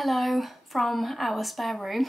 Hello from our spare room.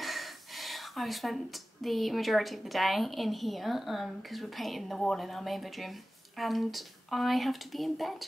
I've spent the majority of the day in here because um, we're painting the wall in our main bedroom and I have to be in bed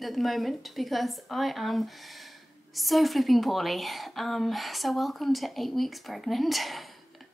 at the moment because I am so flipping poorly. Um, so welcome to eight weeks pregnant.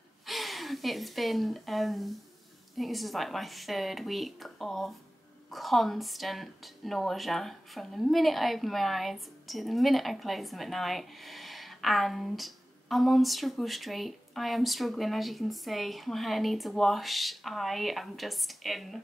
it's been, um, I think this is like my third week of constant nausea from the minute I open my eyes to the minute I close them at night and I'm on struggle street. I am struggling as you can see. My hair needs a wash. I am just in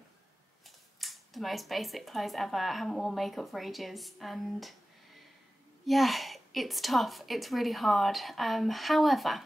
the most basic clothes ever. I haven't worn makeup for ages and yeah, it's tough. It's really hard. Um, however,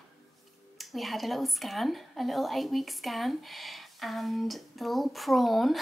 we had a little scan, a little eight week scan and the little prawn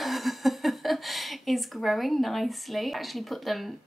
is growing nicely. I actually put them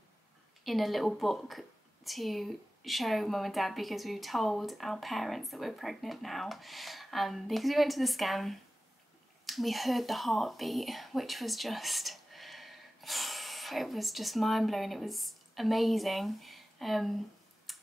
in a little book to show mum and dad because we've told our parents that we're pregnant now. Um, because we went to the scan we heard the heartbeat which was just it was just mind-blowing. It was amazing. Um,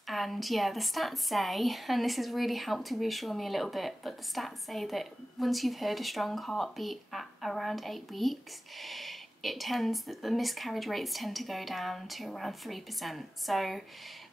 and yeah the stats say and this has really helped to reassure me a little bit but the stats say that once you've heard a strong heartbeat at around eight weeks it tends that the miscarriage rates tend to go down to around 3% so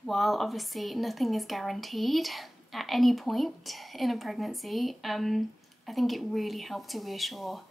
while obviously nothing is guaranteed at any point in a pregnancy, um, I think it really helped to reassure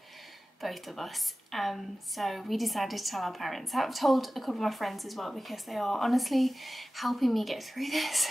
both of us. Um, so we decided to tell our parents. I've told a couple of my friends as well because they are honestly helping me get through this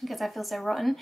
because I feel so rotten.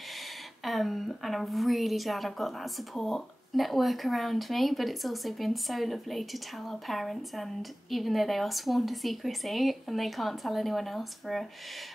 Um, and I'm really glad I've got that support network around me but it's also been so lovely to tell our parents and even though they are sworn to secrecy and they can't tell anyone else for a,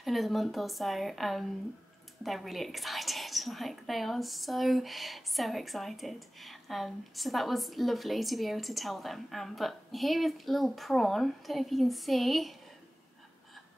another month or so um, they're really excited. Like they are so so excited. Um, so that was lovely to be able to tell them. Um, but here is little prawn. Don't know if you can see.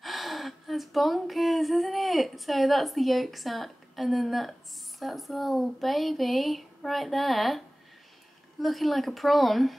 That's bonkers isn't it? So that's the yolk sac and then that's that's the little baby right there looking like a prawn.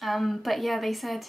Um, but yeah, they said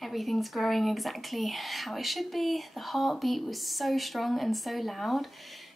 everything's growing exactly how it should be. The heartbeat was so strong and so loud.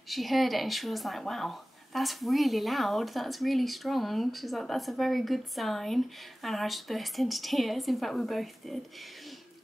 She heard it and she was like, wow, that's really loud, that's really strong. She's like, that's a very good sign. And I just burst into tears. In fact, we both did.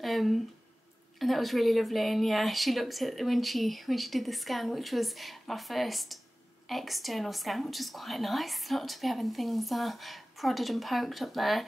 Um, and that was really lovely. And yeah, she looked at when she when she did the scan, which was my first external scan, which is quite nice not to be having things uh, prodded and poked up there.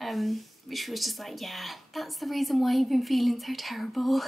Um, which was just like, yeah, that's the reason why you've been feeling so terrible.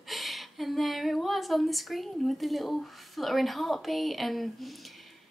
and there it was on the screen with the little fluttering heartbeat and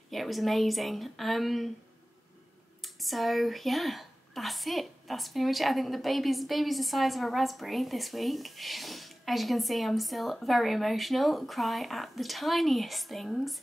yeah, it was amazing. Um, so yeah, that's it. That's pretty much it. I think the baby's, baby's the size of a raspberry this week. As you can see, I'm still very emotional, cry at the tiniest things.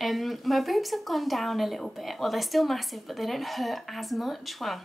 Um, my boobs have gone down a little bit. Well, they're still massive, but they don't hurt as much. Well,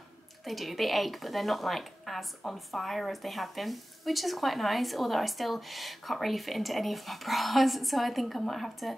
they do, they ache, but they're not like as on fire as they have been, which is quite nice, although I still can't really fit into any of my bras, so I think I might have to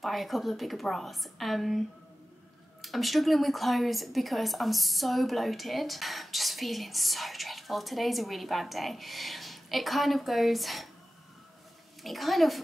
buy a couple of bigger bras. Um, I'm struggling with clothes because I'm so bloated. I'm just feeling so dreadful. Today's a really bad day it kind of goes, it kind of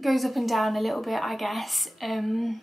goes up and down a little bit, I guess. Um,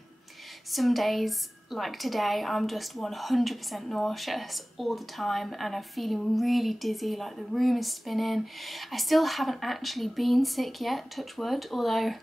some days, like today, I'm just 100% nauseous all the time and I'm feeling really dizzy, like the room is spinning. I still haven't actually been sick yet, touch wood, although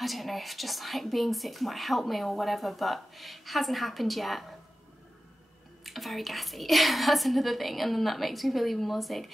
I don't know if just like being sick might help me or whatever, but hasn't happened yet. Very gassy, that's another thing, and then that makes me feel even more sick.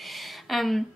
Um,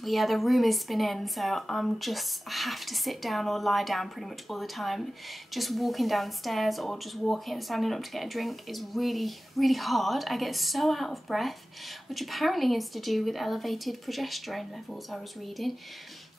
but yeah, the room is spinning, so I'm just, I have to sit down or lie down pretty much all the time. Just walking downstairs or just walking, standing up to get a drink is really, really hard. I get so out of breath, which apparently is to do with elevated progesterone levels I was reading,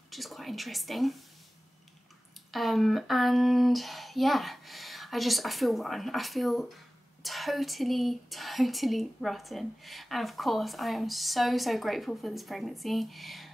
which is quite interesting. Um, and yeah, I just, I feel rotten. I feel totally, totally rotten. And of course, I am so, so grateful for this pregnancy.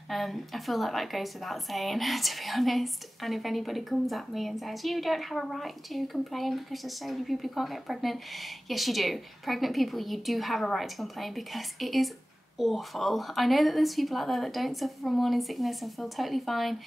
Um, I feel like that goes without saying, to be honest. And if anybody comes at me and says, you don't have a right to complain because there's so many people who can't get pregnant, yes, you do. Pregnant people, you do have a right to complain because it is awful. I know that there's people out there that don't suffer from morning sickness and feel totally fine,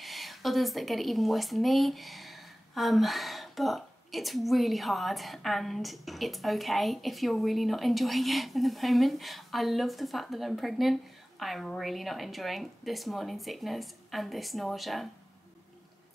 others that get it even worse than me. Um, but it's really hard and it's okay if you're really not enjoying it at the moment. I love the fact that I'm pregnant. I'm really not enjoying this morning sickness and this nausea.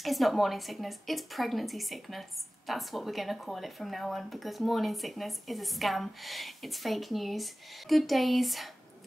It's not morning sickness, it's pregnancy sickness. That's what we're going to call it from now on because morning sickness is a scam. It's fake news. Good days,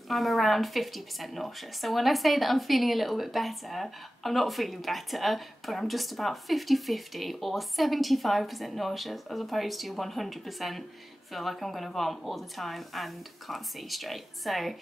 I'm around 50% nauseous. So when I say that I'm feeling a little bit better, I'm not feeling better, but I'm just about 50-50 or 75% nauseous as opposed to 100% feel like I'm gonna vomit all the time and can't see straight. So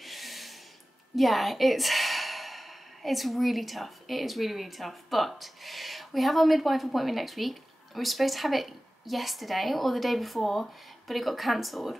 yeah, it's it's really tough. It is really, really tough. But we have our midwife appointment next week. We were supposed to have it yesterday or the day before, but it got cancelled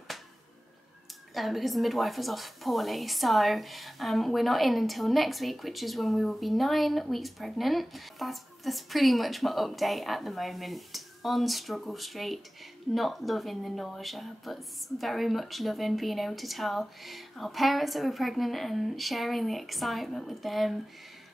um, because the midwife was off poorly. So um, we're not in until next week, which is when we will be nine weeks pregnant. That's, that's pretty much my update at the moment on Struggle Street. Not loving the nausea, but very much loving being able to tell our parents that we're pregnant and sharing the excitement with them.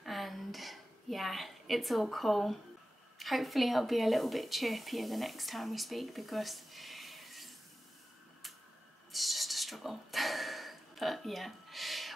And yeah, it's all cool. Hopefully I'll be a little bit chirpier the next time we speak because it's just a struggle. but yeah,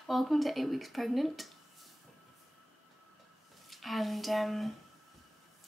welcome to eight weeks pregnant. And um,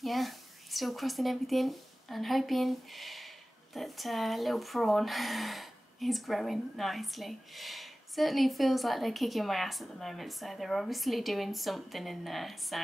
yeah, still crossing everything and hoping that uh, little prawn is growing nicely. Certainly feels like they're kicking my ass at the moment, so they're obviously doing something in there, so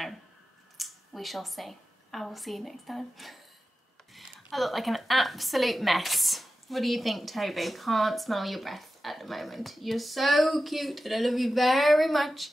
we shall see. I will see you next time. I look like an absolute mess. What do you think, Toby? Can't smell your breath at the moment. You're so cute and I love you very much.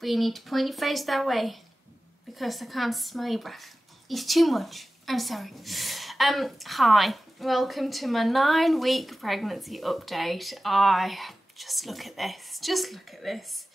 But you need to point your face that way because I can't smell your breath. It's too much. I'm sorry. Um, hi, welcome to my nine week pregnancy update. I just look at this, just look at this.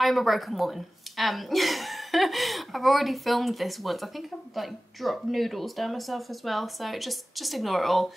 I'm a broken woman. Um, I've already filmed this once. I think I've like dropped noodles down myself as well, so just just ignore it all.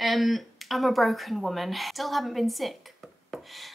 Um, I'm a broken woman. Still haven't been sick.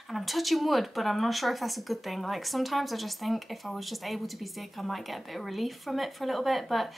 And I'm touching wood, but I'm not sure if that's a good thing. Like sometimes I just think if I was just able to be sick, I might get a bit of relief from it for a little bit, but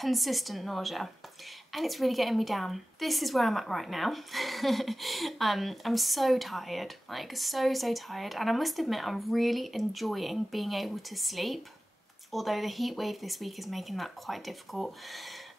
consistent nausea and it's really getting me down. This is where I'm at right now. um, I'm so tired, like so, so tired. And I must admit, I'm really enjoying being able to sleep, although the heat wave this week is making that quite difficult.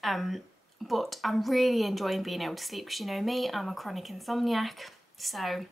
Um, but I'm really enjoying being able to sleep because you know me, I'm a chronic insomniac. So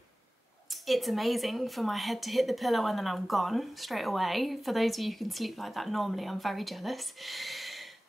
it's amazing for my head to hit the pillow and then I'm gone straight away. For those of you who can sleep like that normally, I'm very jealous.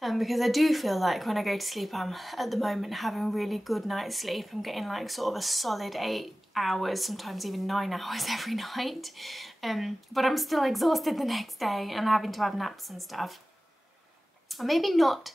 Um, because I do feel like when I go to sleep, I'm at the moment having really good night's sleep. I'm getting like sort of a solid eight hours, sometimes even nine hours every night. Um, but I'm still exhausted the next day and having to have naps and stuff. Or maybe not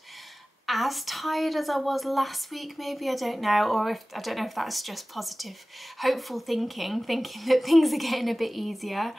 as tired as I was last week maybe I don't know or if I don't know if that's just positive hopeful thinking thinking that things are getting a bit easier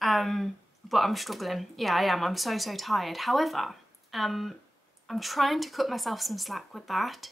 um, but I'm struggling yeah I am I'm so so tired however um, I'm trying to cut myself some slack with that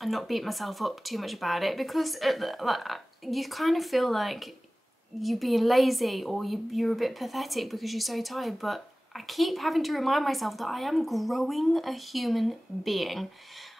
and not beat myself up too much about it because uh, it, like, you kind of feel like you're being lazy or you, you're a bit pathetic because you're so tired but I keep having to remind myself that I am growing a human being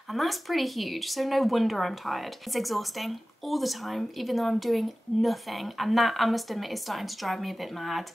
and that's pretty huge so no wonder I'm tired. It's exhausting all the time even though I'm doing nothing and that I must admit is starting to drive me a bit mad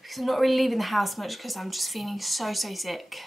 because I'm not really leaving the house much because I'm just feeling so so sick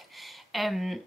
um,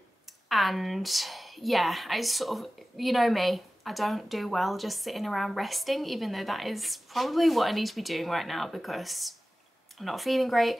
and yeah I sort of you know me I don't do well just sitting around resting even though that is probably what I need to be doing right now because I'm not feeling great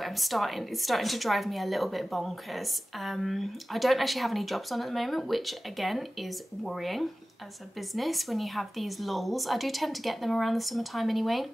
but I'm starting, it's starting to drive me a little bit bonkers. Um, I don't actually have any jobs on at the moment, which again is worrying as a business when you have these lulls. I do tend to get them around the summertime anyway.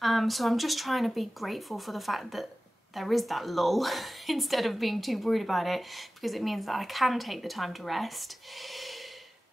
Um, so I'm just trying to be grateful for the fact that there is that lull instead of being too worried about it because it means that I can take the time to rest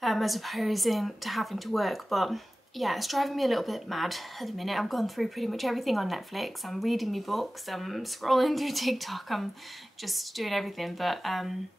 um, as opposed to having to work. But yeah, it's driving me a little bit mad at the minute. I've gone through pretty much everything on Netflix. I'm reading my books, I'm scrolling through TikTok, I'm just doing everything. But um,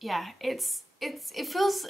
yeah, it's, it's, it feels,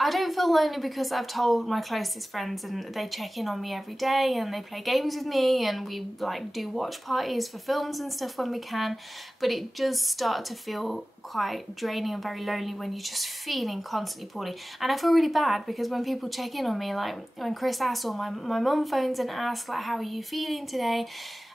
I don't feel lonely because I've told my closest friends and they check in on me every day and they play games with me and we like do watch parties for films and stuff when we can. But it does start to feel quite draining and very lonely when you're just feeling constantly poorly. And I feel really bad because when people check in on me like when Chris asks or my, my mum phones and asks like how are you feeling today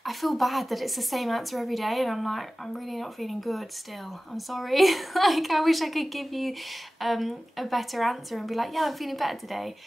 I feel bad that it's the same answer every day and I'm like, I'm really not feeling good still. I'm sorry. like, I wish I could give you um, a better answer and be like, yeah, I'm feeling better today.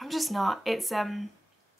I'm just not. It's, um,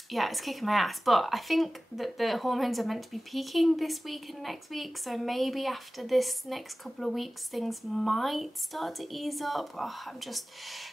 yeah, it's kicking my ass. But I think that the hormones are meant to be peaking this week and next week. So maybe after this next couple of weeks, things might start to ease up. Oh, I'm just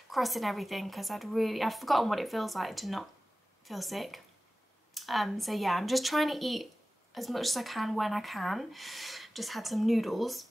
crossing everything because I'd really, I've forgotten what it feels like to not feel sick. Um, so yeah, I'm just trying to eat as much as I can when I can. Just had some noodles,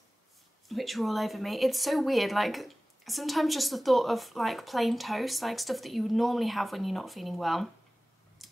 which were all over me. It's so weird, like sometimes just the thought of like plain toast, like stuff that you would normally have when you're not feeling well,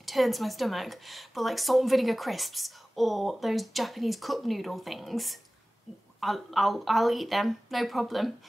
turns my stomach. But like salt and vinegar crisps or those Japanese cup noodle things, I'll, I'll, I'll eat them, no problem.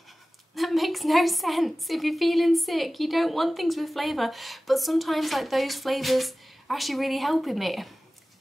That makes no sense. If you're feeling sick, you don't want things with flavour. But sometimes like those flavours actually really helping me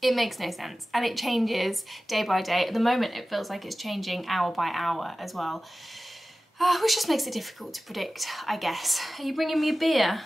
it makes no sense and it changes day by day. At the moment it feels like it's changing hour by hour as well, uh, which just makes it difficult to predict, I guess. Are you bringing me a beer?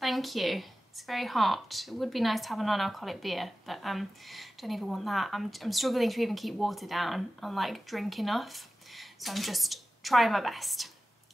Thank you. It's very hot. It would be nice to have a non-alcoholic beer, but um, don't even want that. I'm, I'm struggling to even keep water down and like drink enough. So I'm just trying my best.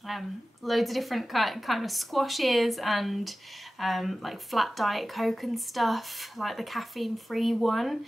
Um, loads of different kind, kind of squashes and um, like flat diet coke and stuff, like the caffeine free one.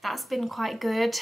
That's been quite good.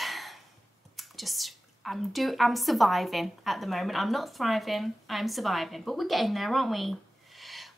Just I'm do I'm surviving at the moment. I'm not thriving, I'm surviving, but we're getting there, aren't we?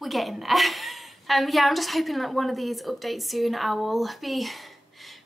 We're getting there. um, yeah, I'm just hoping that one of these updates soon I will be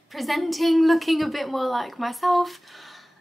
presenting, looking a bit more like myself.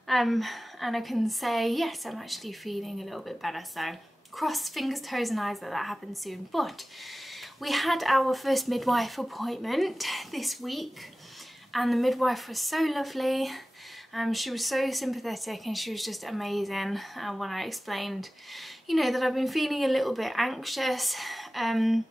Um, and I can say, yes, I'm actually feeling a little bit better. So cross fingers, toes and eyes that that happens soon. But we had our first midwife appointment this week and the midwife was so lovely. Um, she was so sympathetic and she was just amazing uh, when I explained, you know, that I've been feeling a little bit anxious um,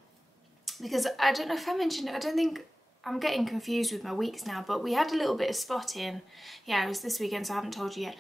because I don't know if I mentioned it, I don't think, I'm getting confused with my weeks now, but we had a little bit of spotting. Yeah, it was this weekend, so I haven't told you yet.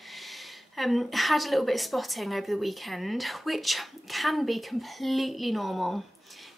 Um, had a little bit of spotting over the weekend, which can be completely normal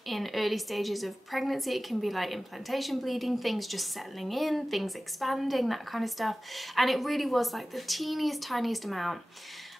in early stages of pregnancy. It can be like implantation bleeding, things just settling in, things expanding, that kind of stuff. And it really was like the teeniest, tiniest amount.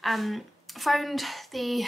Um, phoned the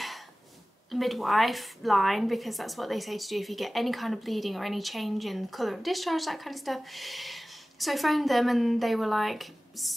midwife line because that's what they say to do if you get any kind of bleeding or any change in colour of discharge, that kind of stuff. So I phoned them and they were like,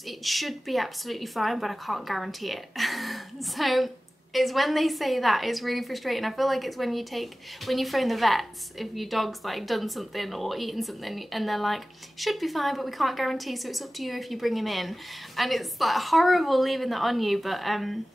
it should be absolutely fine, but I can't guarantee it. so it's when they say that it's really frustrating. I feel like it's when you take when you phone the vets if your dog's like done something or eaten something and they're like should be fine but we can't guarantee so it's up to you if you bring him in. And it's like horrible leaving that on you but um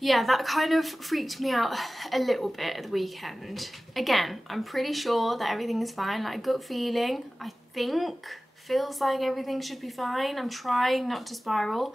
yeah that kind of freaked me out a little bit at the weekend. Again i'm pretty sure that everything is fine like gut feeling i think feels like everything should be fine. I'm trying not to spiral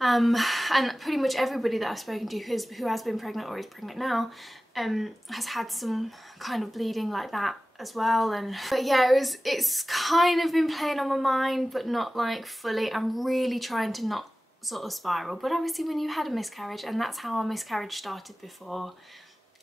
um, and pretty much everybody that I've spoken to who's, who has been pregnant or is pregnant now um, has had some kind of bleeding like that as well. And but yeah it was it's kind of been playing on my mind but not like fully. I'm really trying to not sort of spiral. But obviously when you had a miscarriage and that's how our miscarriage started before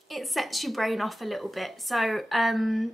it sets your brain off a little bit. So um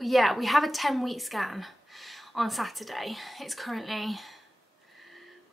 yeah we have a 10 week scan on Saturday. It's currently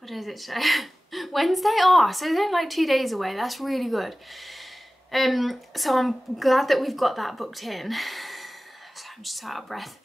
what is it today Wednesday? Oh, so only like two days away. That's really good. Um, so I'm glad that we've got that booked in. I'm just out of breath.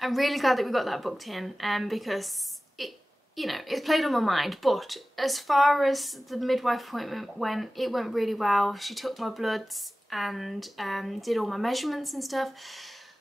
I'm really glad that we got that booked in um, because it, you know, it's played on my mind. But as far as the midwife appointment went, it went really well. She took my bloods and um, did all my measurements and stuff.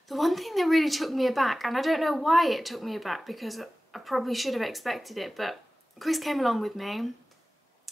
The one thing that really took me aback, and I don't know why it took me aback because I probably should have expected it, but Chris came along with me.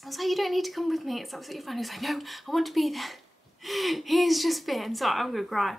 I was like, you don't need to come with me, it's absolutely fine. He's like, no, I want to be there. He's just been, sorry, I'm gonna cry.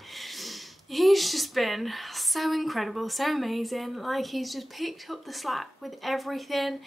He's just been so incredible, so amazing. Like he's just picked up the slack with everything.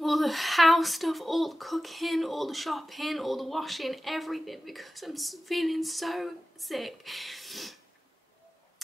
all the house stuff, all the cooking, all the shopping, all the washing, everything because I'm feeling so sick.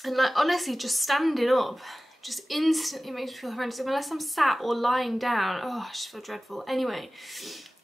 And like honestly, just standing up just instantly makes me feel horrendous. Unless I'm sat or lying down, oh, I just feel dreadful. Anyway,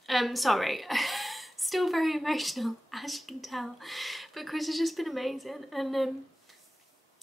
um, sorry. Still very emotional, as you can tell. But Chris has just been amazing and um,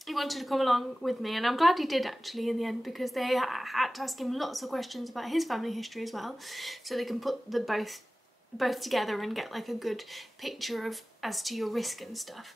he wanted to come along with me and I'm glad he did actually in the end because they had to ask him lots of questions about his family history as well so they can put the both both together and get like a good picture of as to your risk and stuff.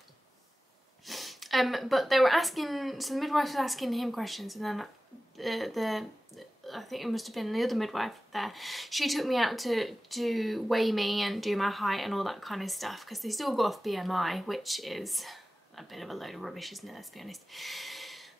Um, but they were asking, so the midwife was asking him questions and then the, the I think it must have been the other midwife there. She took me out to to weigh me and do my height and all that kind of stuff because they still go off BMI, which is a bit of a load of rubbish, isn't it? Let's be honest.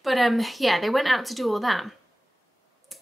But um, yeah, they went out to do all that.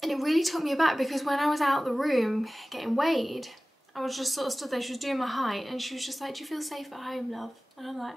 And it really took me aback because when I was out the room getting weighed, I was just sort of stood there, she was doing my height, and she was just like, do you feel safe at home, love? And I'm like,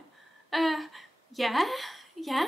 uh, yeah, yeah,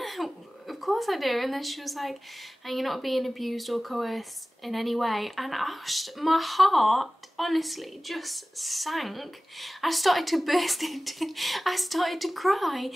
of course I do. And then she was like, and you're not being abused or coerced in any way. And I was, my heart, honestly, just sank. I started to burst into, I started to cry.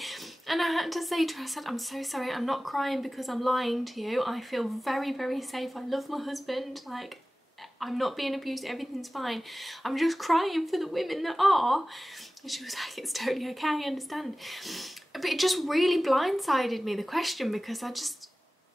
And I had to say to her, I said, I'm so sorry, I'm not crying because I'm lying to you. I feel very, very safe. I love my husband. Like, I'm not being abused, everything's fine. I'm just crying for the women that are. And she was like, it's totally okay, I understand. But it just really blindsided me, the question, because I just,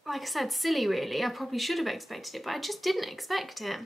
like I said, silly really. I probably should have expected it, but I just didn't expect it.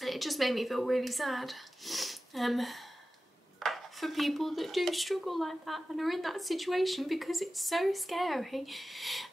And it just made me feel really sad. Um, for people that do struggle like that and are in that situation because it's so scary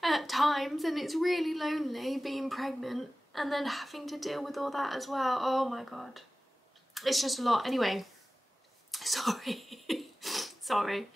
at times and it's really lonely being pregnant and then having to deal with all that as well. Oh my god. It's just a lot. Anyway, sorry. sorry.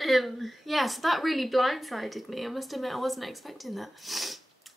Um, yeah, so that really blindsided me. I must admit I wasn't expecting that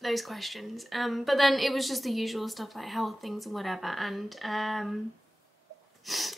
those questions. Um, but then it was just the usual stuff like health things and whatever. And um,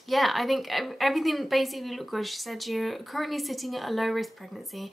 yeah, I think everything basically looked good. She said you're currently sitting at a low risk pregnancy,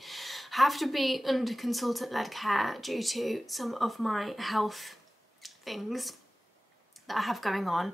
have to be under consultant led care due to some of my health things that I have going on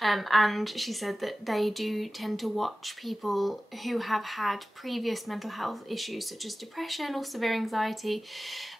um, and she said that they do tend to watch people who have had previous mental health issues such as depression or severe anxiety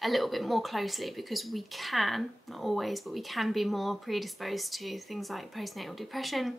a little bit more closely because we can, not always, but we can be more predisposed to things like postnatal depression,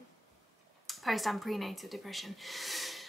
post and prenatal depression.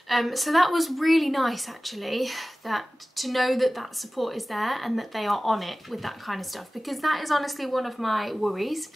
Um, so that was really nice actually, that to know that that support is there and that they are on it with that kind of stuff because that is honestly one of my worries.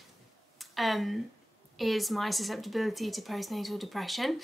Um, is my susceptibility to postnatal depression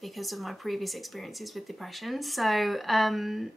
because of my previous experiences with depression. So um,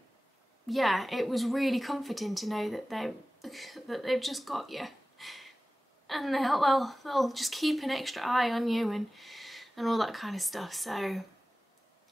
yeah, it was really comforting to know that they that they've just got you, and they'll they'll, they'll just keep an extra eye on you and and all that kind of stuff. So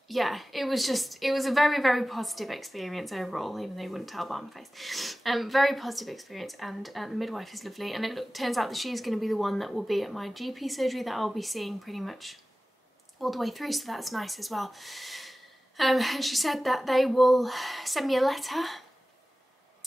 yeah, it was just, it was a very, very positive experience overall, even though you wouldn't tell by my face. Um, very positive experience and uh, the midwife is lovely and it look, turns out that she's going to be the one that will be at my GP surgery that I'll be seeing pretty much all the way through, so that's nice as well. Um, and she said that they will send me a letter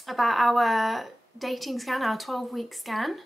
about our dating scan, our 12 week scan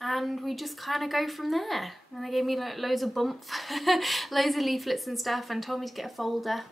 and we just kind of go from there. And they gave me like loads of bump, loads of leaflets and stuff and told me to get a folder.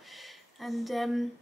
And um,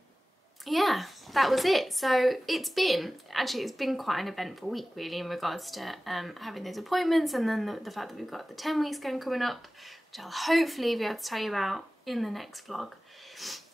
yeah, that was it. So it's been, actually it's been quite an eventful week really in regards to um, having those appointments and then the, the fact that we've got the 10 weeks going coming up, which I'll hopefully be able to tell you about in the next vlog.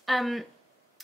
Um,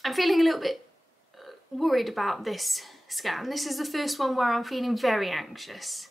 I'm feeling a little bit uh, worried about this scan. This is the first one where I'm feeling very anxious.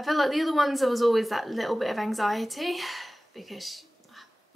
I felt like the other ones there was always that little bit of anxiety because,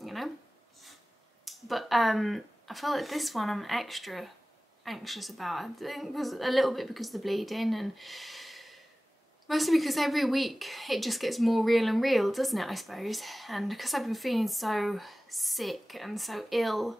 you know. But um, I felt like this one I'm extra anxious about. I think it was a little bit because the bleeding and mostly because every week it just gets more real and real, doesn't it, I suppose? And because I've been feeling so sick and so ill,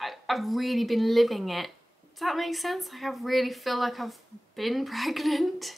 I, I've really been living it. Does that make sense? Like I really feel like I've been pregnant.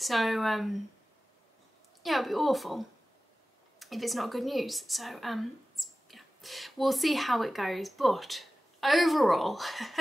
So um, yeah, it'll be awful if it's not good news. So um, yeah, we'll see how it goes. But overall,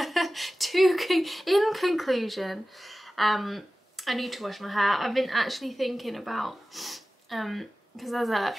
to con in conclusion, um, I need to wash my hair. I've been actually thinking about, um, because there's a,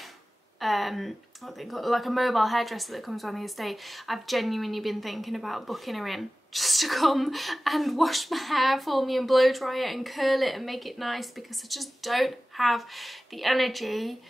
um, what they call like a mobile hairdresser that comes on the estate. I've genuinely been thinking about booking her in just to come and wash my hair for me and blow dry it and curl it and make it nice because I just don't have the energy.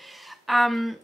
Um,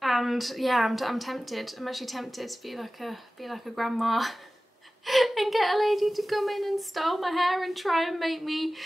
and yeah, I'm, I'm tempted. I'm actually tempted to be like a be like a grandma and get a lady to come in and style my hair and try and make me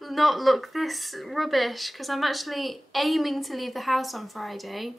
not look this rubbish because I'm actually aiming to leave the house on Friday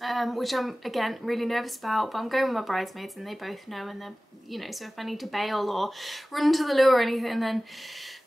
um, which I'm again really nervous about but I'm going with my bridesmaids and they both know and they're you know so if I need to bail or run to the loo or anything then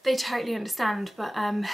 they totally understand but um,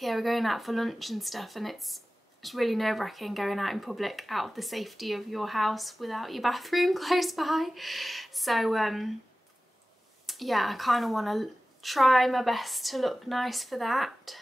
yeah we're going out for lunch and stuff and it's it's really nerve-wracking going out in public out of the safety of your house without your bathroom close by so um, yeah I kind of want to try my best to look nice for that.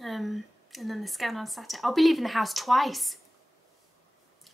Um, and then the scan on Saturday. I'll be leaving the house twice.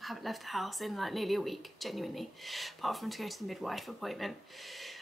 I haven't left the house in like nearly a week, genuinely, apart from to go to the midwife appointment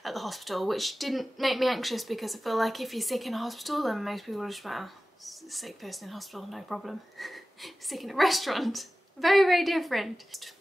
at the hospital, which didn't make me anxious because I feel like if you're sick in a hospital, then most people are just like, oh, sick person in hospital, no problem. sick in a restaurant, very, very different.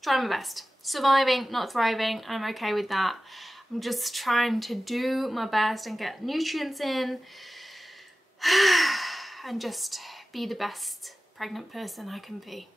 Try my best. Surviving, not thriving, I'm okay with that. I'm just trying to do my best and get nutrients in and just be the best pregnant person I can be,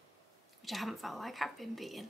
which I haven't felt like I've been beaten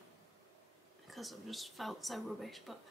because I've just felt so rubbish, but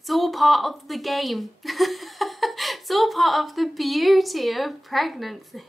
it's all part of the game. it's all part of the beauty of pregnancy.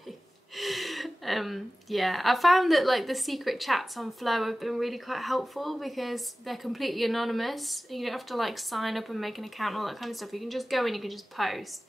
um, yeah, I found that like the secret chats on Flo have been really quite helpful because they're completely anonymous. You don't have to like sign up and make an account and all that kind of stuff. You can just go and you can just post.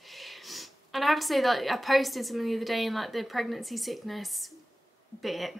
And I have to say that I posted something the other day in like the pregnancy sickness bit.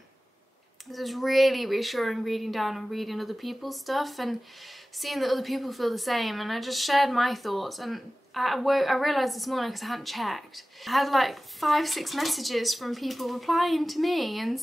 It was really reassuring reading down and reading other people's stuff and seeing that other people feel the same and I just shared my thoughts and I, I realised this morning because I hadn't checked. I had like five, six messages from people replying to me and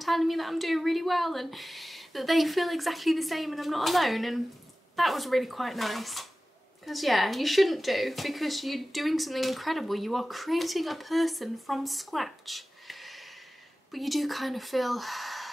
telling me that I'm doing really well and that they feel exactly the same and I'm not alone and that was really quite nice. Because yeah, you shouldn't do because you're doing something incredible. You are creating a person from scratch. But you do kind of feel,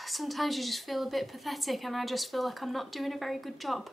sometimes you just feel a bit pathetic and I just feel like I'm not doing a very good job.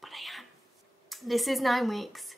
But I am. This is nine weeks.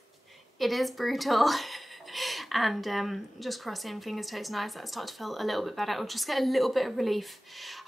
It is brutal. and um, just crossing fingers, toes and eyes that I start to feel a little bit better or just get a little bit of relief.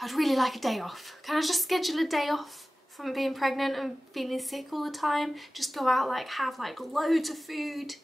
I'd really like a day off. Can I just schedule a day off from being pregnant and feeling sick all the time? Just go out like have like loads of food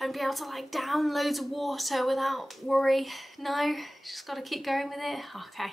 and be able to like down loads of water without worry. No, just got to keep going with it. Okay.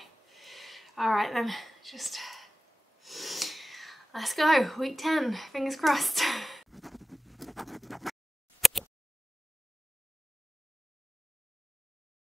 All right then, just Let's go, week 10, fingers crossed.